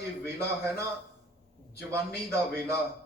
ਇਹ ਵੇਲਾ ਹੈ ਨਾ, ਜਵਾਨੀ ਦਾ ਵੇਲਾ।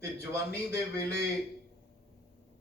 ਤੇ ਜਵਾਨੀ ਦੇ ਵੇਲੇ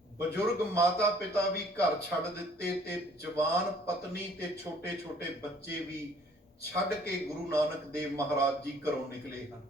ਬਜ਼ੁਰਗ ਮਾਤਾ ਪਿਤਾ ਵੀ ਘਰ ਛੱਡ ਦਿੱਤੇ ਤੇ ਜਵਾਨ ਪਤਨੀ ਤੇ ਛੋਟੇ ਛੋਟੇ ਬੱਚੇ ਵੀ ਛੱਡ ਕੇ ਗੁਰੂ ਨਾਨਕ ਦੇਵ ਮਹਾਰਾਜ ਜੀ ਘਰੋਂ ਨਿਕਲੇ ਹਨ।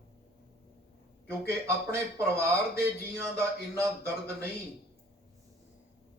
ਕਿਉਂਕਿ ਆਪਣੇ ਪਰਿਵਾਰ ਦੇ ਜੀਆਂ ਦਾ ਇੰਨਾ ਦਰਦ ਨਹੀਂ,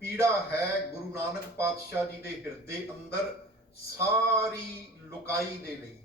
ਪੀੜਾ ਹੈ ਗੁਰੂ ਨਾਨਕ ਪਾਤਸ਼ਾਹ ਜੀ ਦੇ ਹਿਰਦੇ ਅੰਦਰ ਸਾਰੀ ਲੁਕਾਈ ਦੇ ਲਈ।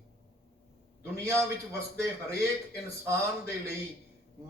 ਦੁਨੀਆ ਵਿੱਚ ਵਸਦੇ ਹਰੇਕ ਇਨਸਾਨ ਦੇ ਲਈ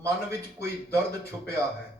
ਮਨ ਵਿੱਚ ਕੋਈ ਦਰਦ ਛੁਪਿਆ ਹੈ।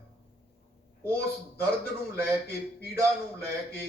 ਉਸ ਦਰਦ ਨੂੰ ਲੈ ਕੇ, ਪੀੜਾ ਨੂੰ ਲੈ ਕੇ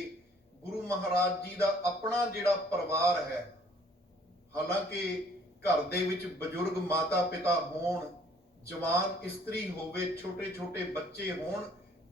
ਗੁਰੂ ਮਹਾਰਾਜ ਜੀ ਦਾ ਆਪਣਾ ਜਿਹੜਾ ਪਰਿਵਾਰ ਹੈ, ਹਾਲਾਂਕਿ ਘਰ ਦੇ ਵਿੱਚ ਬਜ਼ੁਰਗ ਮਾਤਾ ਪਿਤਾ ਹੋਣ, ਜਵਾਨ ਇਸਤਰੀ ਹੋਵੇ ਛੋਟੇ ਛੋਟੇ ਬੱਚੇ ਹੋਣ,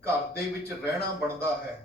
ਘਰ ਦੇ ਵਿੱਚ ਰਹਿਣਾ ਬਣਦਾ ਹੈ।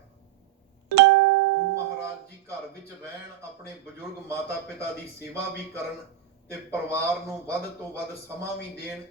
ਗੁਰੂ ਮਹਾਰਾਜ ਜੀ ਘਰ ਵਿੱਚ ਰਹਿਣ, ਆਪਣੇ ਬਜ਼ੁਰਗ ਮਾਤਾ ਪਿਤਾ ਦੀ ਸੇਵਾ ਵੀ ਕਰਨ ਤੇ ਪਰਿਵਾਰ ਨੂੰ ਵੱਧ ਤੋਂ ਵੱਧ ਸਮਾਂ ਵੀ ਦੇਣ।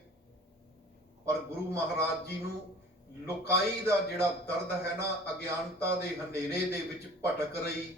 ਪਰ ਗੁਰੂ ਮਹਾਰਾਜ ਜੀ ਨੂੰ ਲੁਕਾਈ ਦਾ ਜਿਹੜਾ ਦਰਦ ਹੈ ਨਾ, ਅਗਿਆਨਤਾ ਦੇ ਹਨੇਰੇ ਦੇ ਵਿੱਚ ਭਟਕ ਰਹੀ,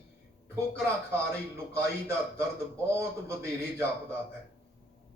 ਠੋਕਰਾਂ ਖਾ ਰਹੀ, ਲੁਕਾਈ ਦਾ ਦਰਦ ਬਹੁਤ ਵਧੇਰੇ ਜਾਪਦਾ ਹੈ।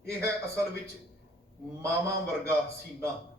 ਇਹ ਹੈ ਅਸਲ ਵਿੱਚ ਮਾਵਾ ਵਰਗਾ ਹਸੀਨਾ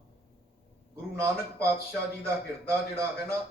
ਗੁਰੂ ਨਾਨਕ ਪਾਤਸ਼ਾਹ ਜੀ ਦਾ ਹਿਰਦਾ ਜਿਹੜਾ ਹੈ ਨਾ,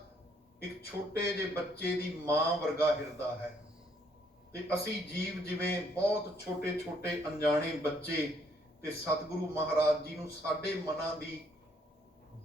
ਇੱਕ ਛੋਟੇ ਜਿਹੇ ਬੱਚੇ ਦੀ ਮਾਂ ਵਰਗਾ ਹਿਰਦਾ ਹੈ। ਤੇ ਅਸੀਂ ਜੀਵ ਜਿਵੇਂ ਬਹੁਤ ਛੋਟੇ ਛੋਟੇ ਅਣਜਾਣੇ ਬੱਚੇ ਤੇ ਸਤਿਗੁਰੂ ਮਹਾਰਾਜ ਜੀ ਨੂੰ ਸਾਡੇ ਮਨਾਂ ਦੀ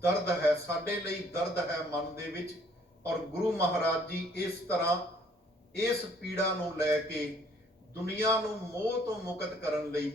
ਦਰਦ ਹੈ, ਸਾਡੇ ਲਈ ਦਰਦ ਹੈ ਮਨ ਦੇ ਵਿੱਚ ਔਰ ਗੁਰੂ ਮਹਾਰਾਜ ਜੀ ਇਸ ਤਰ੍ਹਾਂ ਇਸ ਪੀੜਾ ਨੂੰ ਲੈ ਕੇ ਦੁਨੀਆ ਨੂੰ ਮੋਹ ਤੋਂ ਮੁਕਤ ਕਰਨ ਲਈ,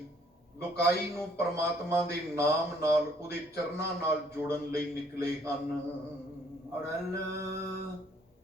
ਲੁਕਾਈ ਨੂੰ ਪਰਮਾਤਮਾ ਦੇ ਨਾਮ ਨਾਲ, ਉਹਦੇ ਚਰਨਾਂ ਨਾਲ ਜੋੜਨ ਲਈ ਨਿਕਲੇ ਹਨ। ਅੜਲ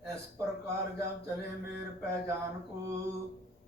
ਇਸ ਪ੍ਰਕਾਰ ਜਬ ਚਲੇ ਮੇਰ ਪੈ ਜਾਨ ਕੋ।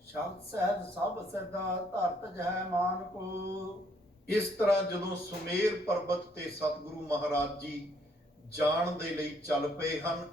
ਸ਼ਬਦ ਸਹਿਜ ਸਭ ਸਦਾ ਧਰਤ ਜਹ ਮਾਨ ਕੋ। ਇਸ ਤਰ੍ਹਾਂ ਜਦੋਂ ਸੁਮੇਰ ਪਰਬਤ ਤੇ ਸਤਿਗੁਰੂ ਮਹਾਰਾਜ ਜੀ ਜਾਣ ਦੇ ਲਈ ਚੱਲ ਪਏ ਹਨ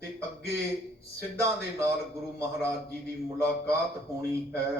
ਤੇ ਅੱਗੇ ਸਿੱਧਾਂ ਦੇ ਨਾਲ ਗੁਰੂ ਮਹਾਰਾਜ ਜੀ ਦੀ ਮੁਲਾਕਾਤ ਹੋਣੀ ਹੈ।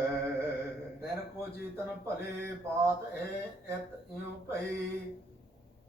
ਦਿਨ ਕੋ ਜੀਤਨ ਭਲੇ ਬਾਤ ਹੈ ਇਤ ਇਉ ਭਈ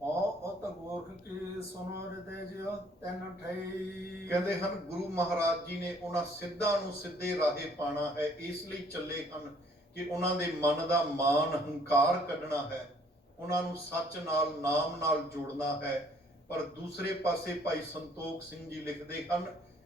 ਔ ਉਤ ਗੋਰਖ ਕੀ ਸੁਨੋ ਹਿਰਦੇ ਜਿਉ ਤੈਨ ਠਈ। ਕਹਿੰਦੇ ਹਨ ਗੁਰੂ ਮਹਾਰਾਜ ਜੀ ਨੇ ਉਹਨਾਂ ਸਿੱਧਾਂ ਨੂੰ ਸਿੱਧੇ ਰਾਹੇ ਪਾਣਾ ਹੈ ਇਸ ਲਈ ਚੱਲੇ ਹਨ ਕਿ ਉਹਨਾਂ ਦੇ ਮਨ ਦਾ ਮਾਨ ਹੰਕਾਰ ਕੱਢਣਾ ਹੈ। ਉਹਨਾਂ ਨੂੰ ਸੱਚ ਨਾਲ ਨਾਮ ਨਾਲ ਜੋੜਨਾ ਹੈ। ਪਰ ਦੂਸਰੇ ਪਾਸੇ ਭਾਈ ਸੰਤੋਖ ਸਿੰਘ ਜੀ ਲਿਖਦੇ ਹਨ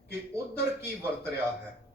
ਕਿ ਉਧਰ ਕੀ ਵਰਤ ਰਿਹਾ ਹੈ?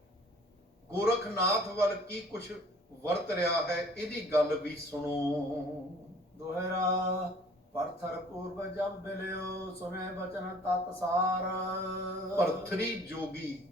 ਗੋਰਖਨਾਥ ਵੱਲ ਕੀ ਕੁਝ ਵਰਤ ਰਿਹਾ ਹੈ? ਇਹਦੀ ਗੱਲ ਵੀ ਸੁਣੋ। ਦੋਹਰਾ ਪਰਥਰ ਪੂਰਬ ਜਬ ਬਿਲਿਓ, ਸੁਨੇ ਬਚਨ ਤਤ ਸਾਰ। ਭਰਥਰੀ ਜੋਗੀ,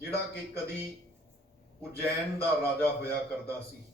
ਜਿਹੜਾ ਕਿ ਕਦੀ ਉਜੈਨ ਦਾ ਰਾਜਾ ਹੋਇਆ ਕਰਦਾ ਸੀ।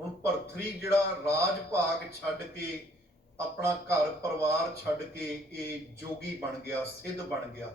ਹੁਣ ਭਰਥਰੀ ਜਿਹੜਾ ਰਾਜ ਭਾਗ ਛੱਡ ਕੇ, ਆਪਣਾ ਘਰ ਪਰਿਵਾਰ ਛੱਡ ਕੇ ਇਹ ਜੋਗੀ ਬਣ ਗਿਆ, ਸਿੱਧ ਬਣ ਗਿਆ।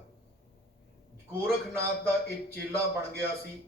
ਗੋਰਖਨਾਥ ਦਾ ਇਹ ਚੇਲਾ ਬਣ ਗਿਆ ਸੀ।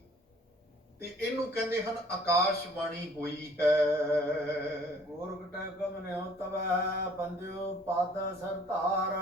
ਤੇ ਇਹਨੂੰ ਕਹਿੰਦੇ ਹਨ ਆਕਾਸ਼ਬਾਣੀ ਹੋਈ ਹੈ। ਗੋਰਖ ਟੈ ਗਮਨਿਓ ਤਵੈ ਬੰਦਿਓ ਪਾਦ ਸਰਤਾਰ।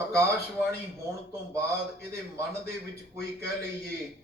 ਆਕਾਸ਼ਬਾਣੀ ਹੋਣ ਤੋਂ ਬਾਅਦ ਇਹਦੇ ਮਨ ਦੇ ਵਿੱਚ ਕੋਈ ਕਹਿ ਲਈਏ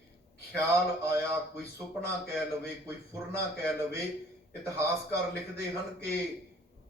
ਖਿਆਲ ਆਇਆ ਕੋਈ ਸੁਪਨਾ ਕਹਿ ਲਵੇ ਕੋਈ ਫੁਰਨਾ ਕਹਿ ਲਵੇ ਇਤਿਹਾਸਕਾਰ ਲਿਖਦੇ ਹਨ ਕਿ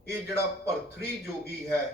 ਇਹ ਜਿਹੜਾ ਭਰਥਰੀ ਜੋਗੀ ਹੈ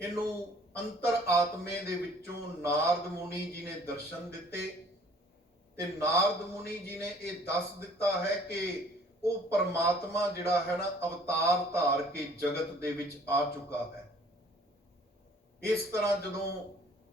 ਇਹਨੂੰ ਅੰਤਰ ਆਤਮੇ ਦੇ ਵਿੱਚੋਂ ਨਾਰਦ ਮੁਨੀ ਜੀ ਨੇ ਦਰਸ਼ਨ ਦਿੱਤੇ। ਤੇ ਨਾਰਦ ਮੁਨੀ ਜੀ ਨੇ ਇਹ ਦੱਸ ਦਿੱਤਾ ਹੈ ਕਿ ਉਹ ਪਰਮਾਤਮਾ ਜਿਹੜਾ ਹੈ ਨਾ ਅਵਤਾਰ ਧਾਰ ਕੇ ਜਗਤ ਦੇ ਵਿੱਚ ਆ ਚੁੱਕਾ ਹੈ। ਇਸ ਤਰ੍ਹਾਂ ਜਦੋਂ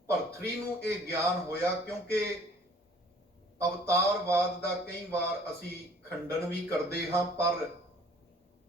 ਭਰਥਰੀ ਨੂੰ ਇਹ ਗਿਆਨ ਹੋਇਆ, ਕਿਉਂਕਿ ਅਵਤਾਰਵਾਦ ਦਾ ਕਈ ਵਾਰ ਅਸੀਂ ਖੰਡਨ ਵੀ ਕਰਦੇ ਹਾਂ, ਪਰ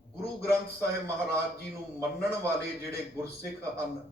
ਗੁਰੂ ਗ੍ਰੰਥ ਸਾਹਿਬ ਮਹਾਰਾਜ ਜੀ ਨੂੰ ਮੰਨਣ ਵਾਲੇ ਜਿਹੜੇ ਗੁਰਸਿੱਖ ਹਨ,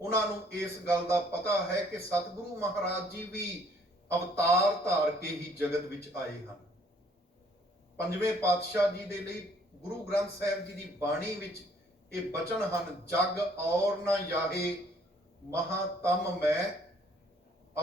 ਉਹਨਾਂ ਨੂੰ ਇਸ ਗੱਲ ਦਾ ਪਤਾ ਹੈ ਕਿ ਸਤਿਗੁਰੂ ਮਹਾਰਾਜ ਜੀ ਵੀ ਅਵਤਾਰ ਧਾਰ ਕੇ ਹੀ ਜਗਤ ਵਿੱਚ ਆਏ ਹਨ। ਪੰਜਵੇਂ ਪਾਤਸ਼ਾਹ ਜੀ ਦੇ ਲਈ ਗੁਰੂ ਗ੍ਰੰਥ ਸਾਹਿਬ ਜੀ ਦੀ ਬਾਣੀ ਵਿੱਚ ਇਹ ਬਚਨ ਹਨ, ਜਗ ਔਰ ਨਾ ਯਾਹੇ ਮਹਾਤਮ ਮੈਂ,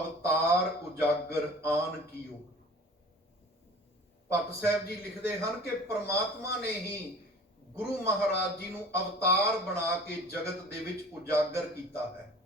ਅਵਤਾਰ ਉਜਾਗਰ ਆਨ ਕੀਓ। ਭਗਤ ਸਾਹਿਬ ਜੀ ਲਿਖਦੇ ਹਨ ਕਿ ਪ੍ਰਮਾਤਮਾ ਨੇ ਹੀ ਗੁਰੂ ਮਹਾਰਾਜ ਜੀ ਨੂੰ ਅਵਤਾਰ ਬਣਾ ਕੇ ਜਗਤ ਦੇ ਵਿੱਚ ਉਜਾਗਰ ਕੀਤਾ ਹੈ।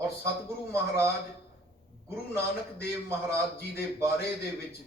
ਔਰ ਸਤਿਗੁਰੂ ਮਹਾਰਾਜ ਗੁਰੂ ਨਾਨਕ ਦੇਵ ਮਹਾਰਾਜ ਜੀ ਦੇ ਬਾਰੇ ਦੇ ਵਿੱਚ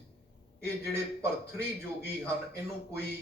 ਇਹ ਜਿਹੜੇ ਭਰਥਰੀ ਜੋਗੀ ਹਨ ਇਹਨੂੰ ਕੋਈ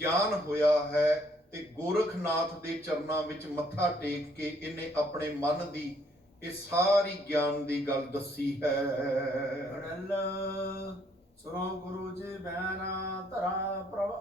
ਗਿਆਨ ਹੋਇਆ ਹੈ ਤੇ ਗੋਰਖਨਾਥ ਦੇ ਚਰਨਾਂ ਵਿੱਚ ਮੱਥਾ ਟੇਕ ਕੇ ਇਹਨੇ ਆਪਣੇ ਮਨ ਦੀ ਇਹ ਸਾਰੀ ਗਿਆਨ ਦੀ ਗੱਲ ਦੱਸੀ ਹੈ। ਅੜਲ ਗੁਰੂ ਜੀ ਬੈਨਾ ਧਰਾ ਪ੍ਰਭ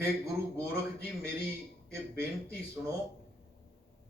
हे ਗੁਰੂ ਗੋਰਖ ਜੀ ਮੇਰੀ ਇਹ ਬੇਨਤੀ ਸੁਣੋ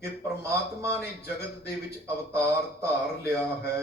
ਕਿ ਪ੍ਰਮਾਤਮਾ ਨੇ ਜਗਤ ਦੇ ਵਿੱਚ ਅਵਤਾਰ ਧਾਰ ਲਿਆ ਹੈ।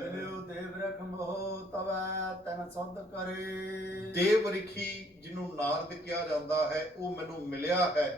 ਮਿਲਿਓ ਦੇਵ ਰਖ ਮੋਹ ਤਵੈ ਤਨ ਸਦ ਕਰੇ। ਦੇਵ ਰਿਖੀ ਜਿਹਨੂੰ ਨਾਰਦ ਕਿਹਾ ਜਾਂਦਾ ਹੈ ਉਹ ਮੈਨੂੰ ਮਿਲਿਆ ਹੈ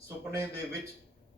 ਸੁਪਨੇ ਦੇ ਵਿੱਚ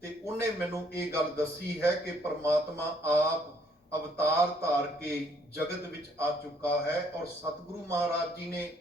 ਤੇ ਉਹਨੇ ਮੈਨੂੰ ਇਹ ਗੱਲ ਦੱਸੀ ਹੈ ਕਿ ਪ੍ਰਮਾਤਮਾ ਆਪ ਅਵਤਾਰ ਧਾਰ ਕੇ ਜਗਤ ਵਿੱਚ ਆ ਚੁੱਕਾ ਹੈ ਔਰ ਸਤਿਗੁਰੂ ਮਹਾਰਾਜ ਜੀ ਨੇ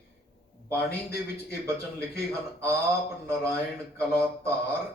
ਬਾਣੀ ਦੇ ਵਿੱਚ ਇਹ ਬਚਨ ਲਿਖੇ ਹਨ ਆਪ ਨਰਾਇਣ ਕਲਾ ਧਾਰ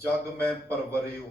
ਜਗ ਮੈਂ ਪਰਵਰਿਓ।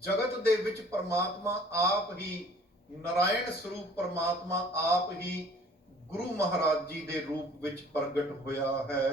ਜਗਤ ਦੇ ਵਿੱਚ ਪਰਮਾਤਮਾ ਆਪ ਹੀ ਨਰਾਇਣ ਸਰੂਪ ਪਰਮਾਤਮਾ ਆਪ ਹੀ ਗੁਰੂ ਮਹਾਰਾਜ ਜੀ ਦੇ ਰੂਪ ਵਿੱਚ ਪ੍ਰਗਟ ਹੋਇਆ ਹੈ।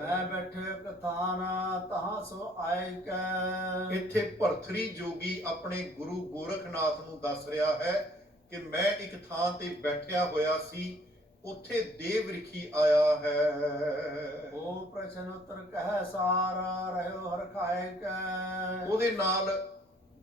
ਮੈਂ ਬੈਠੇ ਕਥਾਨ ਤਹਾਂ ਸੋ ਆਏ ਕੈ। ਇੱਥੇ ਭਰਥਰੀ ਜੋਗੀ ਆਪਣੇ ਗੁਰੂ ਗੋਰਖਨਾਥ ਨੂੰ ਦੱਸ ਰਿਹਾ ਹੈ ਕਿ ਮੈਂ ਇੱਕ ਥਾਂ ਤੇ ਬੈਠਿਆ ਹੋਇਆ ਸੀ ਉੱਥੇ ਦੇਵ ਰਿਖੀ ਆਇਆ ਹੈ। ਉਹ ਪ੍ਰਸ਼ਨ ਉੱਤਰ ਕਹਿ ਸਾਰਾ ਰਹਿਓ ਹਰ ਖਾਏ ਕੈ। ਉਹਦੇ ਨਾਲ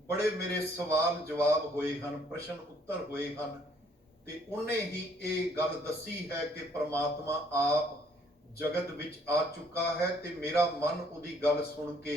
ਬੜੇ ਮੇਰੇ ਸਵਾਲ ਜਵਾਬ ਹੋਏ ਹਨ ਪ੍ਰਸ਼ਨ ਉੱਤਰ ਹੋਏ ਹਨ ਤੇ ਉਹਨੇ ਹੀ ਇਹ ਗੱਲ ਦੱਸੀ ਹੈ ਕਿ ਪ੍ਰਮਾਤਮਾ ਆਪ ਜਗਤ ਵਿੱਚ ਆ ਚੁੱਕਾ ਹੈ ਤੇ ਮੇਰਾ ਮਨ ਉਹਦੀ ਗੱਲ ਸੁਣ ਕੇ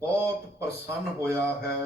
ਬਹੁਤ ਪ੍ਰਸੰਨ ਹੋਇਆ ਹੈ।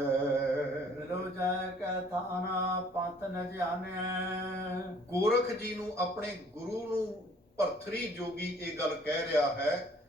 ਮਿਲੋ ਜਾਏ ਕੈ ਥਾਨਾ ਪੰਥ ਨ ਜਾਣੈ। ਗੋਰਖ ਜੀ ਨੂੰ ਆਪਣੇ ਗੁਰੂ ਨੂੰ ਭਰਥਰੀ ਜੋਗੀ ਇਹ ਗੱਲ ਕਹਿ ਰਿਹਾ ਹੈ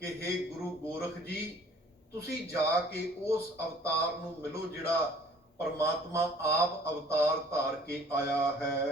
ਕਿ हे ਗੁਰੂ ਗੋਰਖ ਜੀ ਤੁਸੀਂ ਜਾ ਕੇ ਉਸ ਅਵਤਾਰ ਨੂੰ ਮਿਲੋ ਜਿਹੜਾ ਪਰਮਾਤਮਾ ਆਪ ਅਵਤਾਰ ਧਾਰ ਕੇ ਆਇਆ ਹੈ।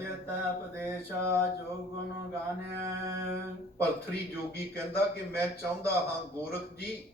ਜੇ ਤੈ ਉਪਦੇਸ਼ਾ ਜੋ ਗੁਣ ਗਾਨੈ। ਭਰਥਰੀ ਜੋਗੀ ਕਹਿੰਦਾ ਕਿ ਮੈਂ ਚਾਹੁੰਦਾ ਹਾਂ ਗੋਰਖ ਜੀ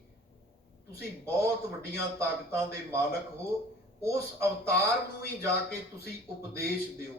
ਤੁਸੀਂ ਬਹੁਤ ਵੱਡੀਆਂ ਤਾਕਤਾਂ ਦੇ ਮਾਲਕ ਹੋ ਉਸ ਅਵਤਾਰ ਨੂੰ ਵੀ ਜਾ ਕੇ ਤੁਸੀਂ ਉਪਦੇਸ਼ ਦਿਓ।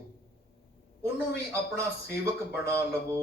ਉਹਨੂੰ ਵੀ ਆਪਣਾ ਸੇਵਕ ਬਣਾ ਲਵੋ।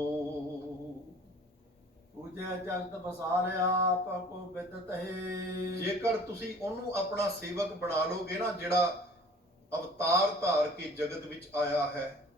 ਪੂਜੈ ਜਗਤ ਬਸਾਰਿਆ ਆਪ ਕੋ ਬਿਦਤ ਹੈ ਜੇਕਰ ਤੁਸੀਂ ਉਹਨੂੰ ਆਪਣਾ ਸੇਵਕ ਬਣਾ ਲੋਗੇ ਨਾ ਜਿਹੜਾ ਅਵਤਾਰ ਧਾਰ ਕੇ ਜਗਤ ਵਿੱਚ ਆਇਆ ਹੈ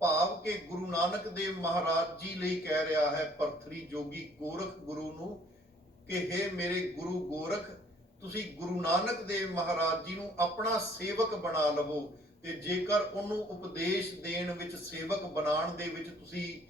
ਭਾਵ ਕਿ ਗੁਰੂ ਨਾਨਕ ਦੇਵ ਮਹਾਰਾਜ ਜੀ ਲਈ ਕਹਿ ਰਿਹਾ ਹੈ ਪਰਥਰੀ ਜੋਗੀ ਗੋਰਖ ਗੁਰੂ ਨੂੰ ਕਿ हे ਮੇਰੇ ਗੁਰੂ ਗੋਰਖ ਤੁਸੀਂ ਗੁਰੂ ਨਾਨਕ ਦੇਵ ਮਹਾਰਾਜ ਜੀ ਨੂੰ ਆਪਣਾ ਸੇਵਕ ਬਣਾ ਲਵੋ ਤੇ ਜੇਕਰ ਉਹਨੂੰ ਉਪਦੇਸ਼ ਦੇਣ ਵਿੱਚ ਸੇਵਕ ਬਣਾਉਣ ਦੇ ਵਿੱਚ ਤੁਸੀਂ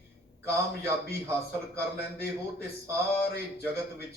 ਕਾਮਯਾਬੀ ਹਾਸਲ ਕਰ ਲੈਂਦੇ ਹੋ ਤੇ ਸਾਰੇ ਜਗਤ ਵਿੱਚ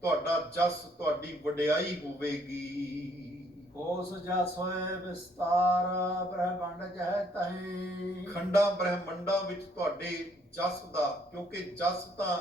ਤੁਹਾਡਾ ਜਸ ਤੁਹਾਡੀ ਵਡਿਆਈ ਹੋਵੇਗੀ। ਕੋਸ ਜਸ ਹੋਏ ਵਿਸਤਾਰ ਬ੍ਰਹਮੰਡ ਜਹ ਤਹੀਂ। ਖੰਡਾਂ ਬ੍ਰਹਮੰਡਾਂ ਵਿੱਚ ਤੁਹਾਡੇ ਜਸ ਦਾ ਕਿਉਂਕਿ ਜਸ ਤਾਂ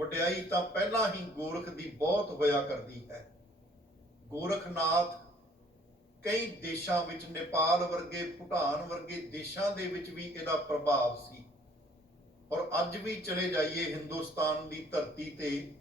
ਵਡਿਆਈ ਤਾਂ ਪਹਿਲਾਂ ਹੀ ਗੋਰਖ ਦੀ ਬਹੁਤ ਹੋਇਆ ਕਰਦੀ ਹੈ। ਗੋਰਖਨਾਥ ਕਈ ਦੇਸ਼ਾਂ ਵਿੱਚ, ਨੇਪਾਲ ਵਰਗੇ, ਭੂਟਾਨ ਵਰਗੇ ਦੇਸ਼ਾਂ ਦੇ ਵਿੱਚ ਵੀ ਇਹਦਾ ਪ੍ਰਭਾਵ ਸੀ। ਔਰ ਅੱਜ ਵੀ ਚਲੇ ਜਾਈਏ ਹਿੰਦੁਸਤਾਨ ਦੀ ਧਰਤੀ ਤੇ,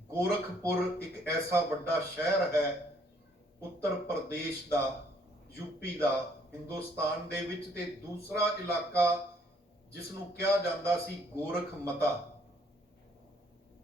ਗੋਰਖਪੁਰ ਇੱਕ ਐਸਾ ਵੱਡਾ ਸ਼ਹਿਰ ਹੈ, ਉੱਤਰ ਪ੍ਰਦੇਸ਼ ਦਾ ਯੂਪੀ ਦਾ, ਹਿੰਦੁਸਤਾਨ ਦੇ ਵਿੱਚ ਤੇ ਦੂਸਰਾ ਇਲਾਕਾ ਜਿਸ ਨੂੰ ਕਿਹਾ ਜਾਂਦਾ ਸੀ ਗੋਰਖ ਮਤਾ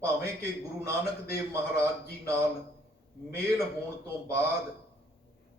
ਭਾਵੇਂ ਕਿ ਗੁਰੂ ਨਾਨਕ ਦੇਵ ਮਹਾਰਾਜ ਜੀ ਨਾਲ ਮੇਲ ਹੋਣ ਤੋਂ ਬਾਅਦ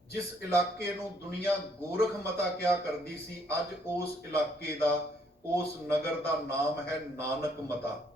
ਜਿਸ ਇਲਾਕੇ ਨੂੰ ਦੁਨੀਆ ਗੋਰਖ ਮਤਾ ਕਿਹਾ ਕਰਦੀ ਸੀ, ਅੱਜ ਉਸ ਇਲਾਕੇ ਦਾ, ਉਸ ਨਗਰ ਦਾ ਨਾਮ ਹੈ ਨਾਨਕ ਮਤਾ।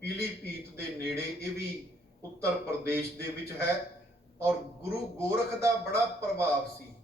ਪੀਲੀਭੀਤ ਦੇ ਨੇੜੇ ਇਹ ਵੀ ਉੱਤਰ ਪ੍ਰਦੇਸ਼ ਦੇ ਵਿੱਚ ਹੈ ਔਰ ਗੁਰੂ ਗੋਰਖ ਦਾ ਬੜਾ ਪ੍ਰਭਾਵ ਸੀ।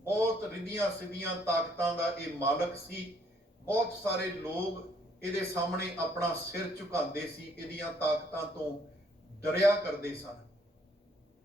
ਬਹੁਤ ਰਿਧੀਆਂ ਸਿੱਧੀਆਂ ਤਾਕਤਾਂ ਦਾ ਇਹ ਮਾਲਕ ਸੀ। ਬਹੁਤ ਸਾਰੇ ਲੋਕ ਇਹਦੇ ਸਾਹਮਣੇ ਆਪਣਾ ਸਿਰ ਝੁਕਾਉਂਦੇ ਸੀ, ਇਹਦੀਆਂ ਤਾਕਤਾਂ ਤੋਂ ਡਰਿਆ ਕਰਦੇ ਸਨ।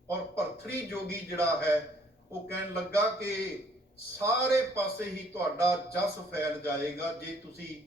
ਔਰ ਭਰਥਰੀ ਜੋਗੀ ਜਿਹੜਾ ਹੈ, ਉਹ ਕਹਿਣ ਲੱਗਾ ਕਿ ਸਾਰੇ ਪਾਸੇ ਹੀ ਤੁਹਾਡਾ ਜਸ ਫੈਲ ਜਾਏਗਾ ਜੇ ਤੁਸੀਂ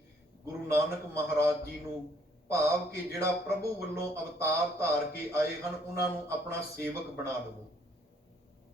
ਗੁਰੂ ਨਾਨਕ ਮਹਾਰਾਜ ਜੀ ਨੂੰ ਭਾਵ ਕਿ ਜਿਹੜਾ ਪ੍ਰਭੂ ਵੱਲੋਂ ਅਵਤਾਰ ਧਾਰ ਕੇ ਆਏ ਹਨ, ਉਹਨਾਂ ਨੂੰ ਆਪਣਾ ਸੇਵਕ ਬਣਾ ਲਵੋ।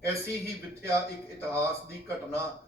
ਐਸੀ ਹੀ ਵਿਥਿਆ ਇੱਕ ਇਤਿਹਾਸ ਦੀ ਘਟਨਾ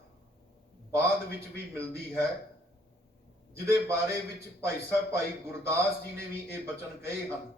ਬਾਅਦ ਵਿੱਚ ਵੀ ਮਿਲਦੀ ਹੈ। ਜਿਹਦੇ ਬਾਰੇ ਵਿੱਚ ਭਾਈ ਸਾਹਿਬ, ਭਾਈ ਗੁਰਦਾਸ ਜੀ ਨੇ ਵੀ ਇਹ ਬਚਨ ਕਹੇ ਹਨ।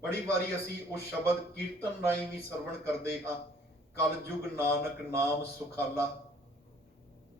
ਬੜੀ ਵਾਰੀ ਅਸੀਂ ਉਹ ਸ਼ਬਦ ਕੀਰਤਨ ਰਾਹੀਂ ਵੀ ਸਰਵਣ ਕਰਦੇ ਹਾਂ। ਕਲਯੁਗ ਨਾਨਕ ਨਾਮ ਸੁਖਾਲਾ।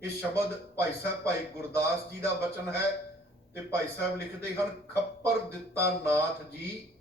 ਇਹ ਸ਼ਬਦ ਭਾਈ ਸਾਹਿਬ, ਭਾਈ ਗੁਰਦਾਸ ਜੀ ਦਾ ਬਚਨ ਹੈ ਤੇ ਭਾਈ ਸਾਹਿਬ ਲਿਖਦੇ ਹਨ, ਖੱਪਰ ਦਿੱਤਾ ਨਾਥ ਜੀ,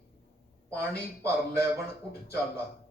ਪਾਣੀ ਭਰ ਲੈਵਣ ਉੱਠ ਚਾਲਾ।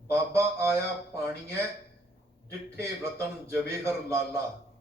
ਬਾਬਾ ਆਇਆ ਪਾਣੀਐ, ਡਿੱਠੇ ਰਤਨ ਜਵੇਹਰ ਲਾਲਾ।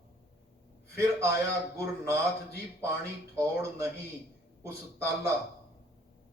ਫਿਰ ਆਇਆ ਗੁਰਨਾਥ ਜੀ, ਪਾਣੀ ਥੋੜ ਨਹੀਂ, ਉਸ ਤਾਲਾ।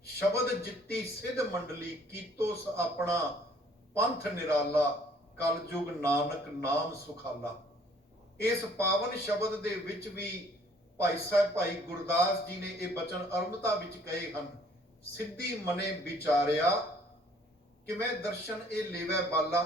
ਸ਼ਬਦ ਜਿੱਤੀ ਸਿੱਧ ਮੰਡਲੀ, ਕੀਤੋ ਆਪਣਾ ਪੰਥ ਨਿਰਾਲਾ, ਕਲਯੁਗ ਨਾਨਕ ਨਾਮ ਸੁਖਾਲਾ। ਇਸ ਪਾਵਨ ਸ਼ਬਦ ਦੇ ਵਿੱਚ ਵੀ ਭਾਈ ਸਾਹਿਬ, ਭਾਈ ਗੁਰਦਾਸ ਜੀ ਨੇ ਇਹ ਬਚਨ ਅਰਮਤਾ ਵਿੱਚ ਕਹੇ ਹਨ, ਸਿੱਧੀ ਮਨੇ ਵਿਚਾਰਿਆ, ਕਿਵੇਂ ਦਰਸ਼ਨ ਇਹ ਲੇਵੈ ਬਾਲਾ?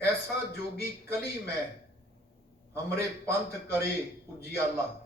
ਐਸਾ ਜੋਗੀ ਕਲੀ ਮੈਂ ਹਮਰੇ ਪੰਥ ਕਰੇ ਉਜਿਆਲਾ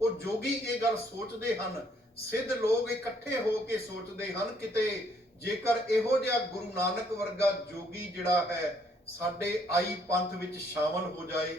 ਉਹ ਜੋਗੀ ਇਹ ਗੱਲ ਸੋਚਦੇ ਹਨ, ਸਿੱਧ ਲੋਕ ਇਕੱਠੇ ਹੋ ਕੇ ਸੋਚਦੇ ਹਨ, ਕਿਤੇ ਜੇਕਰ ਇਹੋ ਜਿਹਾ ਗੁਰੂ ਨਾਨਕ ਵਰਗਾ ਜੋਗੀ ਜਿਹੜਾ ਹੈ, ਸਾਡੇ ਆਈ ਪੰਥ ਵਿੱਚ ਸ਼ਾਮਲ ਹੋ ਜਾਏ,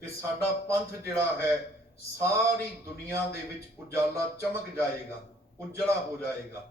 ਤੇ ਸਾਡਾ ਪੰਥ ਜਿਹੜਾ ਹੈ, ਸਾਰੀ ਦੁਨੀਆ ਦੇ ਵਿੱਚ ਉਜਾਲਾ ਚਮਕ ਜਾਏਗਾ, ਉਜਲਾ ਹੋ ਜਾਏਗਾ।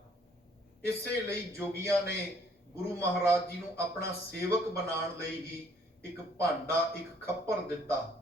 ਇਸੇ ਲਈ ਜੋਗੀਆਂ ਨੇ ਗੁਰੂ ਮਹਾਰਾਜ ਜੀ ਨੂੰ ਆਪਣਾ ਸੇਵਕ ਬਣਾਉਣ ਲਈ ਹੀ ਇੱਕ ਭਾਂਡਾ, ਇੱਕ ਖੱਪਰ ਦਿੱਤਾ।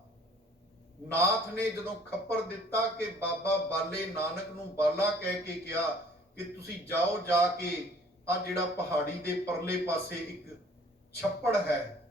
ਨਾਥ ਨੇ ਜਦੋਂ ਖੱਪਰ ਦਿੱਤਾ ਕਿ ਬਾਬਾ ਬਾਲੇ ਨਾਨਕ ਨੂੰ ਬਾਲਾ ਕਹਿ ਕੇ ਕਿਹਾ ਕਿ ਤੁਸੀਂ ਜਾਓ ਜਾ ਕੇ ਆ ਜਿਹੜਾ ਪਹਾੜੀ ਦੇ ਪਰਲੇ ਪਾਸੇ ਇੱਕ ਛੱਪੜ ਹੈ,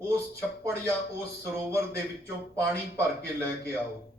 ਉਸ ਛੱਪੜ ਜਾਂ ਉਸ ਸਰੋਵਰ ਦੇ ਵਿੱਚੋਂ ਪਾਣੀ ਭਰ ਕੇ ਲੈ ਕੇ ਆਓ।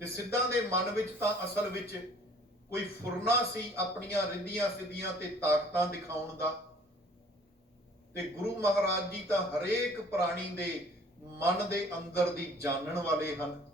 ਤੇ ਸਿੱਧਾਂ ਦੇ ਮਨ ਵਿੱਚ ਤਾਂ ਅਸਲ ਵਿੱਚ ਕੋਈ ਫੁਰਨਾ ਸੀ ਆਪਣੀਆਂ ਰਿੱਧੀਆਂ ਸਿੱਧੀਆਂ ਤੇ ਤਾਕਤਾਂ ਦਿਖਾਉਣ ਦਾ। ਤੇ ਗੁਰੂ ਮਹਾਰਾਜ ਜੀ ਤਾਂ ਹਰੇਕ ਪ੍ਰਾਣੀ ਦੇ ਮਨ ਦੇ ਅੰਦਰ ਦੀ ਜਾਣਨ ਵਾਲੇ ਹਨ।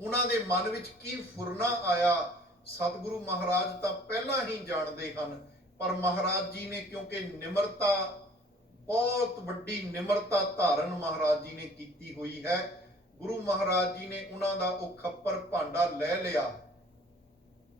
ਉਹਨਾਂ ਦੇ ਮਨ ਵਿੱਚ ਕੀ ਫੁਰਨਾ ਆਇਆ, ਸਤਿਗੁਰੂ ਮਹਾਰਾਜ ਤਾਂ ਪਹਿਲਾਂ ਹੀ ਜਾਣਦੇ ਹਨ। ਪਰ ਮਹਾਰਾਜ ਜੀ ਨੇ ਕਿਉਂਕਿ ਨਿਮਰਤਾ, ਬਹੁਤ ਵੱਡੀ ਨਿਮਰਤਾ ਧਾਰਨ ਮਹਾਰਾਜ ਜੀ ਨੇ ਕੀਤੀ ਹੋਈ ਹੈ, ਗੁਰੂ ਮਹਾਰਾਜ ਜੀ ਨੇ ਉਹਨਾਂ ਦਾ ਉਹ ਖੱਪਰ ਭਾਂਡਾ ਲੈ ਲਿਆ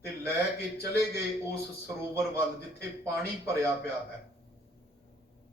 ਤੇ ਲੈ ਕੇ ਚਲੇ ਗਏ ਉਸ ਸਰੋਵਰ ਵੱਲ ਜਿੱਥੇ ਪਾਣੀ ਭਰਿਆ ਪਿਆ ਹੈ।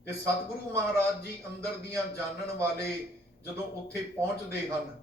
ਤੇ ਸਤਿਗੁਰੂ ਮਹਾਰਾਜ ਜੀ ਅੰਦਰ ਦੀਆਂ ਜਾਣਨ ਵਾਲੇ ਜਦੋਂ ਉੱਥੇ ਪਹੁੰਚਦੇ ਹਨ,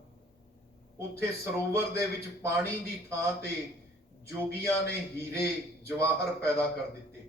ਉੱਥੇ ਸਰੋਵਰ ਦੇ ਵਿੱਚ ਪਾਣੀ ਦੀ ਥਾਂ ਤੇ ਜੋਗੀਆਂ ਨੇ ਹੀਰੇ ਜਵਾਹਰ ਪੈਦਾ ਕਰ ਦਿੱਤੇ।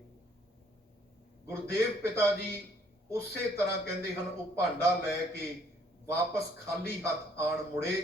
ਗੁਰਦੇਵ ਪਿਤਾ ਜੀ ਉਸੇ ਤਰ੍ਹਾਂ ਕਹਿੰਦੇ ਹਨ, ਉਹ ਭਾਂਡਾ ਲੈ ਕੇ ਵਾਪਸ ਖਾਲੀ ਹੱਥ ਆਣ ਮੁੜੇ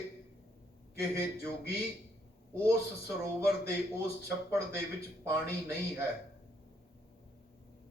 ਕਿ ਇਹ ਜੋਗੀ, ਉਸ ਸਰੋਵਰ ਦੇ, ਉਸ ਛੱਪੜ ਦੇ ਵਿੱਚ ਪਾਣੀ ਨਹੀਂ ਹੈ।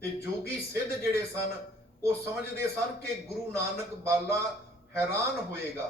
ਤੇ ਜੋਗੀ ਸਿੱਧ ਜਿਹੜੇ ਸਨ, ਉਹ ਸਮਝਦੇ ਸਨ ਕਿ ਗੁਰੂ ਨਾਨਕ ਬਾਲਾ ਹੈਰਾਨ ਹੋਏਗਾ।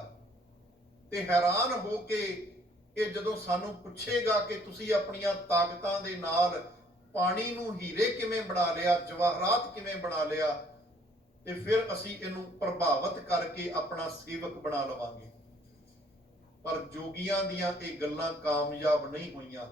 ਤੇ ਹੈਰਾਨ ਹੋ ਕੇ ਇਹ ਜਦੋਂ ਸਾਨੂੰ ਪੁੱਛੇਗਾ ਕਿ ਤੁਸੀਂ ਆਪਣੀਆਂ ਤਾਕਤਾਂ ਦੇ ਨਾਲ ਪਾਣੀ ਨੂੰ ਹੀਰੇ ਕਿਵੇਂ ਬਣਾ ਲਿਆ, ਜਵਾਹਰਾਤ ਕਿਵੇਂ ਬਣਾ ਲਿਆ, ਤੇ ਫਿਰ ਅਸੀਂ ਇਹਨੂੰ ਪ੍ਰਭਾਵਿਤ ਕਰਕੇ ਆਪਣਾ ਸੇਵਕ ਬਣਾ ਲਵਾਂਗੇ। ਪਰ ਜੋਗੀਆਂ ਦੀਆਂ ਇਹ ਗੱਲਾਂ ਕਾਮਯਾਬ ਨਹੀਂ ਹੋਈਆਂ,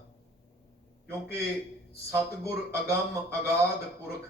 ਕਿਉਂਕਿ ਸਤਗੁਰ ਅਗੰਮ ਅਗਾਧ ਪੁਰਖ।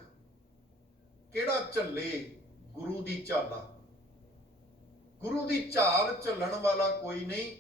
ਕਿਹੜਾ ਝੱਲੇ ਗੁਰੂ ਦੀ ਝਾਲਾ? ਗੁਰੂ ਦੀ ਝਾਲ ਝੱਲਣ ਵਾਲਾ ਕੋਈ ਨਹੀਂ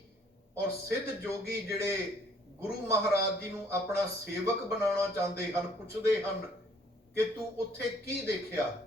ਔਰ ਸਿੱਧ ਜੋਗੀ ਜਿਹੜੇ ਗੁਰੂ ਮਹਾਰਾਜ ਜੀ ਨੂੰ ਆਪਣਾ ਸੇਵਕ ਬਣਾਉਣਾ ਚਾਹੁੰਦੇ ਹਨ, ਪੁੱਛਦੇ ਹਨ ਕਿ ਤੂੰ ਉੱਥੇ ਕੀ ਦੇਖਿਆ?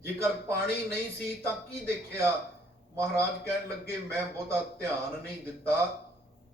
ਜੇਕਰ ਪਾਣੀ ਨਹੀਂ ਸੀ ਤਾਂ ਕੀ ਦੇਖਿਆ? ਮਹਾਰਾਜ ਕਹਿਣ ਲੱਗੇ, ਮੈਂ ਬਹੁਤਾ ਧਿਆਨ ਨਹੀਂ ਦਿੱਤਾ।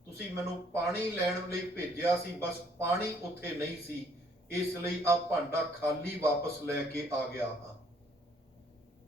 ਤੁਸੀਂ ਮੈਨੂੰ ਪਾਣੀ ਲੈਣ ਲਈ ਭੇਜਿਆ ਸੀ, ਬਸ ਪਾਣੀ ਉੱਥੇ ਨਹੀਂ ਸੀ। ਇਸ ਲਈ ਆ ਭਾਂਡਾ ਖਾਲੀ ਵਾਪਸ ਲੈ ਕੇ ਆ ਗਿਆ ਹਾਂ।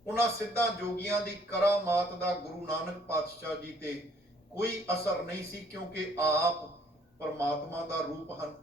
ਉਹਨਾਂ ਸਿੱਧਾਂ ਜੋਗੀਆਂ ਦੀ ਕਰਾਮਾਤ ਦਾ ਗੁਰੂ ਨਾਨਕ ਪਾਤਸ਼ਾਹ ਜੀ ਤੇ ਕੋਈ ਅਸਰ ਨਹੀਂ ਸੀ, ਕਿਉਂਕਿ ਆਪ ਪਰਮਾਤਮਾ ਦਾ ਰੂਪ ਹਨ।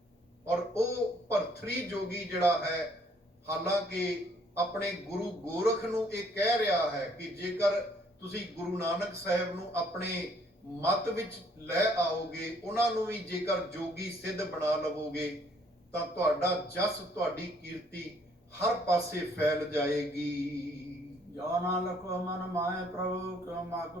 ਔਰ ਉਹ ਭਰਥਰੀ ਜੋਗੀ ਜਿਹੜਾ ਹੈ, ਹਾਲਾਂਕਿ ਆਪਣੇ ਗੁਰੂ ਗੋਰਖ ਨੂੰ ਇਹ ਕਹਿ ਰਿਹਾ ਹੈ ਕਿ ਜੇਕਰ ਤੁਸੀਂ ਗੁਰੂ ਨਾਨਕ ਸਾਹਿਬ ਨੂੰ ਆਪਣੇ ਮਤ ਵਿੱਚ ਲੈ ਆਓਗੇ ਉਹਨਾਂ ਨੂੰ ਵੀ ਜੇਕਰ ਜੋਗੀ ਸਿੱਧ ਬਣਾ ਲਵੋਗੇ ਤਾਂ ਤੁਹਾਡਾ ਜਸ ਤੁਹਾਡੀ ਕੀਰਤੀ ਹਰ ਪਾਸੇ ਫੈਲ ਜਾਏਗੀ। ਜੋ ਨਾਨਕ ਮਨ ਮਾਏ ਪ੍ਰਭੂ ਕਿਉ ਮਗ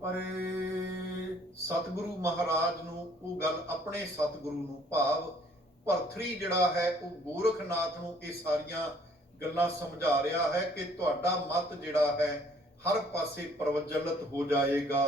ਪਰੇ? ਸਤਿਗੁਰੂ ਮਹਾਰਾਜ ਨੂੰ ਉਹ ਗੱਲ ਆਪਣੇ ਸਤਿਗੁਰੂ ਨੂੰ ਭਾਵ ਭਰਥਰੀ ਜਿਹੜਾ ਹੈ ਉਹ ਗੋਰਖਨਾਥ ਨੂੰ ਇਹ ਸਾਰੀਆਂ ਗੱਲਾਂ ਸਮਝਾ ਰਿਹਾ ਹੈ ਕਿ ਤੁਹਾਡਾ ਮਤ ਜਿਹੜਾ ਹੈ ਹਰ ਪਾਸੇ ਪ੍ਰਵਜਲਤ ਹੋ ਜਾਏਗਾ।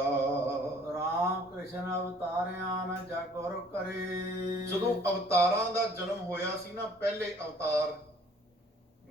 ਰਾਮ ਕ੍ਰਿਸ਼ਨ ਅਵਤਾਰਿਆਂ ਨ ਜਗੁਰ ਕਰੇ। ਜਦੋਂ ਅਵਤਾਰਾਂ ਦਾ ਜਨਮ ਹੋਇਆ ਸੀ ਨਾ ਪਹਿਲੇ ਅਵਤਾਰ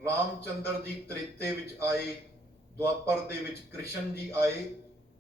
ਰਾਮਚੰਦਰ ਜੀ ਤ੍ਰੇਤੇ ਵਿੱਚ ਆਏ ਦੁਆਪਰ ਦੇ ਵਿੱਚ ਕ੍ਰਿਸ਼ਨ ਜੀ ਆਏ।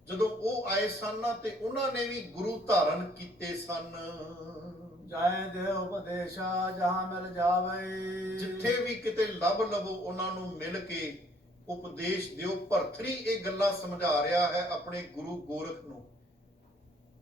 ਜਦੋਂ ਉਹ ਆਏ ਸਨ ਨਾ ਤੇ ਉਹਨਾਂ ਨੇ ਵੀ ਗੁਰੂ ਧਾਰਨ ਕੀਤੇ ਸਨ। ਜੈ ਦੇ ਉਪਦੇਸ਼ਾ ਜਹਾਂ ਮਿਲ ਜਾਵੇ। ਜਿੱਥੇ ਵੀ ਕਿਤੇ ਲੱਭ ਲਵੋ ਉਹਨਾਂ ਨੂੰ ਮਿਲ ਕੇ ਉਪਦੇਸ਼ ਦਿਓ ਭਰਥਰੀ ਇਹ ਗੱਲਾਂ ਸਮਝਾ ਰਿਹਾ ਹੈ ਆਪਣੇ ਗੁਰੂ ਗੋਰਖ ਨੂੰ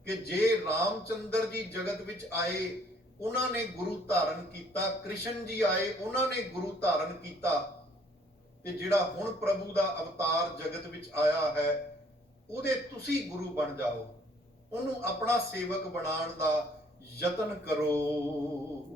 ਕਿ ਜੇ ਰਾਮਚੰਦਰ ਜੀ ਜਗਤ ਵਿੱਚ ਆਏ, ਉਹਨਾਂ ਨੇ ਗੁਰੂ ਧਾਰਨ ਕੀਤਾ, ਕ੍ਰਿਸ਼ਨ ਜੀ ਆਏ, ਉਹਨਾਂ ਨੇ ਗੁਰੂ ਧਾਰਨ ਕੀਤਾ, ਤੇ ਜਿਹੜਾ ਹੁਣ ਪ੍ਰਭੂ ਦਾ ਅਵਤਾਰ ਜਗਤ ਵਿੱਚ ਆਇਆ ਹੈ, ਉਹਦੇ ਤੁਸੀਂ ਗੁਰੂ ਬਣ ਜਾਓ। ਉਹਨੂੰ ਆਪਣਾ ਸੇਵਕ ਬਣਾਉਣ ਦਾ ਯਤਨ ਕਰੋ।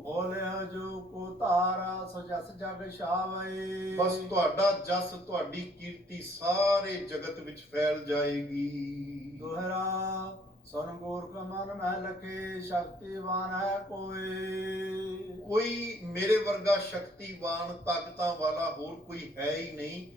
ਬੋਲਿਆ ਜੋ ਕੋ ਤਾਰਾ ਸੋ ਜਸ ਜਗ ਛਾਵੇ। ਬਸ ਤੁਹਾਡਾ ਜਸ ਤੁਹਾਡੀ ਕੀਰਤੀ ਸਾਰੇ ਜਗਤ ਵਿੱਚ ਫੈਲ ਜਾਏਗੀ। ਦੁਹਰਾ ਸੁਨ ਮਨ ਮਹਿ ਲਖੇ ਸ਼ਕਤੀਵਾਨ ਹੈ ਕੋਈ ਕੋਈ ਮੇਰੇ ਵਰਗਾ ਸ਼ਕਤੀਵਾਨ ਤਾਕਤਾਂ ਵਾਲਾ ਹੋਰ ਕੋਈ ਹੈ ਹੀ ਨਹੀਂ।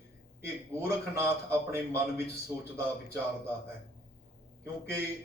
ਇਹ ਗੋਰਖਨਾਥ ਆਪਣੇ ਮਨ ਵਿੱਚ ਸੋਚਦਾ ਵਿਚਾਰਦਾ ਹੈ। ਕਿਉਂਕਿ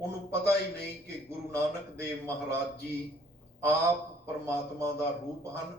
ਉਹਨੂੰ ਪਤਾ ਹੀ ਨਹੀਂ ਕਿ ਗੁਰੂ ਨਾਨਕ ਦੇਵ ਮਹਾਰਾਜ ਜੀ ਆਪ ਪਰਮਾਤਮਾ ਦਾ ਰੂਪ ਹਨ।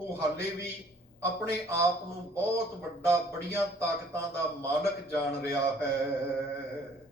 ਉਹ ਹਾਲੇ ਵੀ ਆਪਣੇ ਆਪ ਨੂੰ ਬਹੁਤ ਵੱਡਾ ਬੜੀਆਂ ਤਾਕਤਾਂ ਦਾ ਮਾਲਕ ਜਾਣ ਰਿਹਾ ਹੈ।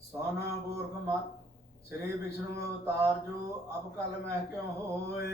ਸੁਨ ਗੋਰਖ ਮਨ ਸ੍ਰੀ ਵਿਸ਼ਨੂੰ ਅਵਤਾਰ ਜੋ ਅਬ ਕਲ ਮਹਿ ਕਿਉ ਹੋਏ?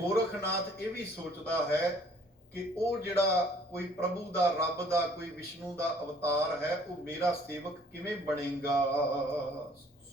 ਗੋਰਖਨਾਥ ਇਹ ਵੀ ਸੋਚਦਾ ਹੈ ਕਿ ਉਹ ਜਿਹੜਾ ਕੋਈ ਪ੍ਰਭੂ ਦਾ ਰੱਬ ਦਾ ਕੋਈ ਵਿਸ਼ਨੂੰ ਦਾ ਅਵਤਾਰ ਹੈ ਉਹ ਮੇਰਾ ਸੇਵਕ ਕਿਵੇਂ ਬਣੇਗਾ?